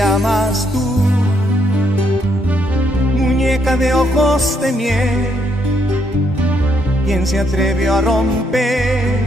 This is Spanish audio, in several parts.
llamas tú? Muñeca de ojos de miel. ¿Quién se atrevió a romper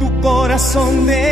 tu corazón de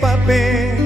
papel?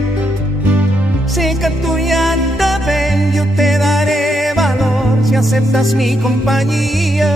Seca tu llanto, ven, yo te daré valor si aceptas mi compañía.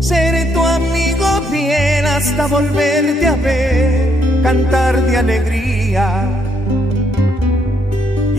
Seré tu amigo fiel hasta volverte a ver, cantar de alegría.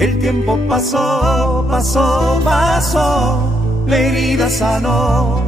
El tiempo pasó, pasó, pasó, la herida sanó.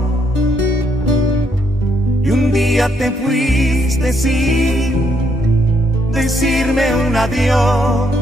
Y un día te fuiste sin decirme un adiós.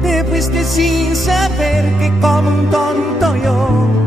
Te fuiste sin saber que como un tonto yo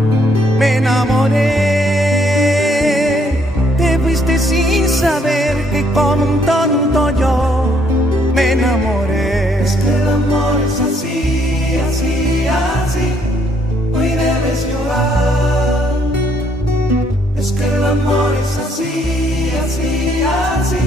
así, así.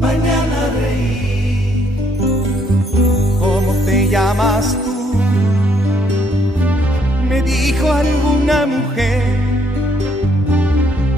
Mañana reír. ¿Cómo te llamas tú? Me dijo alguna mujer,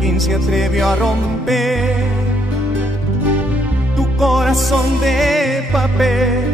quien se atrevió a romper tu corazón de papel.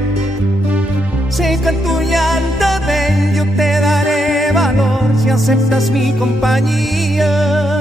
Seca tu llanto, ven, yo te daré valor si aceptas mi compañía.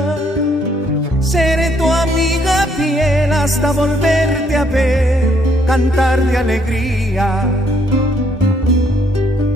Seré hasta volverte a ver, cantar de alegría.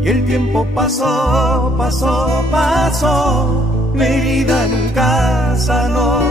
Y el tiempo pasó, pasó, pasó, mi herida nunca sanó.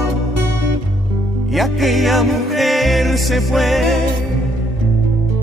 Y aquella mujer se fue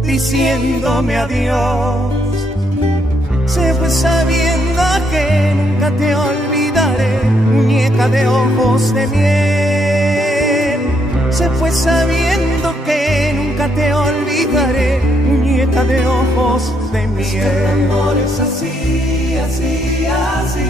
diciéndome adiós. Se fue sabiendo que nunca te olvidaré, muñeca de ojos de miel. Se fue sabiendo que nunca te olvidaré, muñeca de ojos de Es que el miel. amor es así, así, así.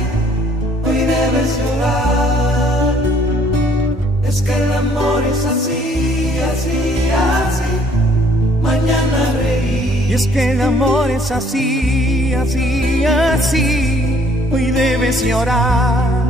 Hoy debes llorar. Es que el amor es así, así, así. Mañana reír. Y es que el amor es así, así, así, hoy debes llorar.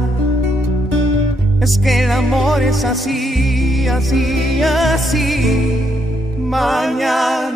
Es que el amor es así, así, así, mañana.